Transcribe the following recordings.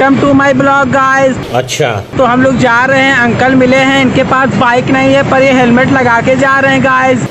Welcome to my blog guys अच्छा। तो हम लोग जा रहे हैं अंकल मिले हैं इनके पास बाइक नहीं है पर ये हेलमेट लगा के जा रहे हैं गाइस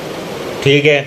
ठीक है।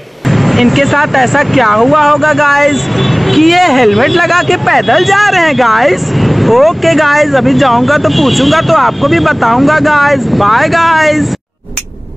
इनके साथ ऐसा क्या हुआ होगा गाइस कि ये हेलमेट लगा के पैदल जा रहे हैं गाइस ओके गाइस अभी जाऊँगा तो पूछूँगा तो आपको भी बताऊँगा गाइस बाय गाइस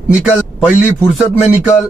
निकल पहली फुर्सत में निकल।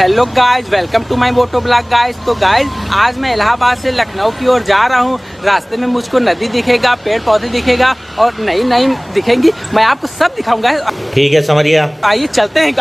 Hello guys welcome to my moto blog guys तो गाइस आज मैं इलाहाबाद से लखनऊ की ओर जा रहा हूँ। रास्ते में मुझको नदी दिखेगा पेड़ पौधे दिखेगा और नई नई दिखेंगी। मैं आपको सब दिखाऊँगा। ठीक है समरिया। आइए चलते हैं।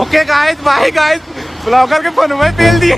Okay guys bye guys blogger के फ़ोन में पेल दिए।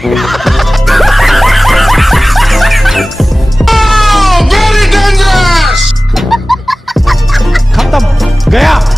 खत्म। गया।